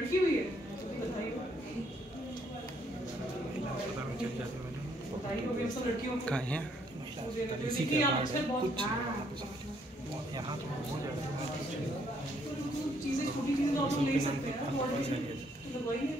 लड़की हुई है हो हो कहाँ है कुछ यहाँ तो हो जाएगा चीज़ें छोटी चीज़ें तो आप लोग ले सकते हैं ना वही है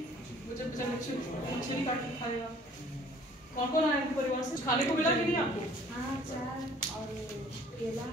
वो जब बेचारा बच्चे मछली काट के खाएगा कौन कौन आया आपके परिवार से खाने को मिला कि नहीं आपको हाँ चार और केला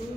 दूध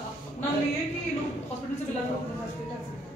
अपना लिए कि लोग हॉस्पिटल से मिला था हॉस्पिटल से।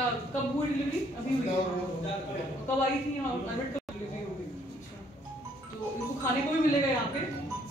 क्या कब हुई डिलीवरी अभी हुई। कब आई थी यहाँ? कब डिलीवरी हो गई। तो इनको खाने को भी मिलेगा यहाँ पे।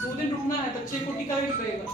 दो दिन रुकना है बच्चे को टीका भी लगेगा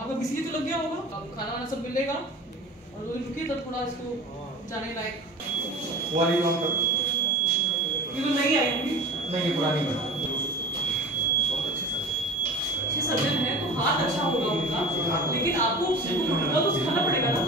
आपका किसी तो लग गया होगा। आपको खाना वाना सब मिलेगा। और दो दिन रुकिए तब थोड़ा इसको जाने लायक। ये तो नहीं आई होंगी। नहीं पुरानी है अच्छे सर्जन है तो हाथ अच्छा होगा उनका। लेकिन आपको उनको प्रोटोकॉल तो सिखाना पड़ेगा ना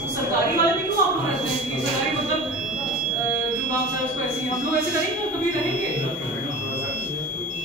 वो सरकारी वाले में क्यों आप लोग रहते हैं कि सरकारी मतलब अ, जो काम है उसको ऐसे ही हम लोग ऐसे करेंगे और कभी रहेंगे।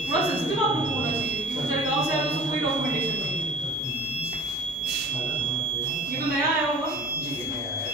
थोड़ा सेंसिटिव आप लोग होना चाहिए बेचारे गाँव से आए तो उसको कोई डॉक्यूमेंटेशन नहीं ये तो नया आया होगा। जी नया है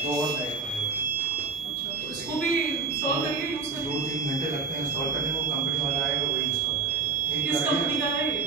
अच्छा तो इसको भी इंस्टॉल करिए यूज़ दो तीन घंटे लगते हैं इंस्टॉल करने में कंपनी वाला आएगा वही इंस्टॉल करेगा किस कंपनी का है ये?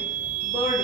बर्ड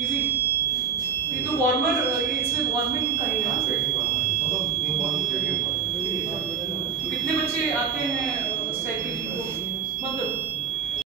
इजी ये तो वार्मर